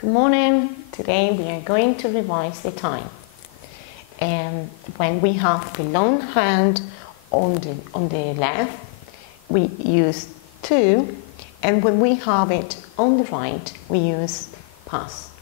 Good morning. Today we are going to revise the time. And when we have the long hand on the, on the left, we use to. and when we have it on the right, we use past.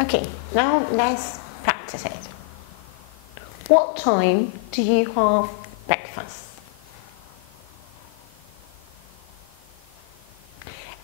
Okay, now let's practice it. What time do you have breakfast?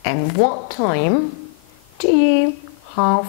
And what time do you have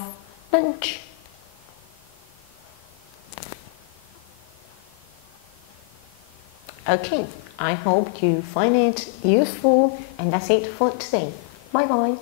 lunch? Okay, I hope you find it useful and that's it for today. Bye bye.